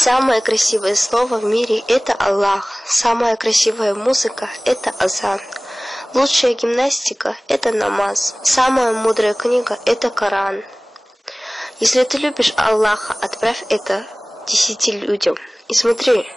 Самое красивое слово в мире – это Аллах. Самая красивая музыка – это азан. Лучшая гимнастика – это намаз. Самая мудрая книга – это Коран. Если ты любишь Аллаха, отправь это десяти людям. И смотри,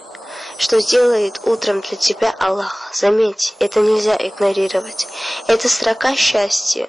что сделает утром для тебя Аллах. Заметь, это нельзя игнорировать. Это строка счастья.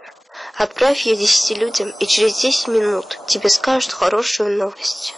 Отправь ее десяти людям, и через десять минут тебе скажут хорошую новость.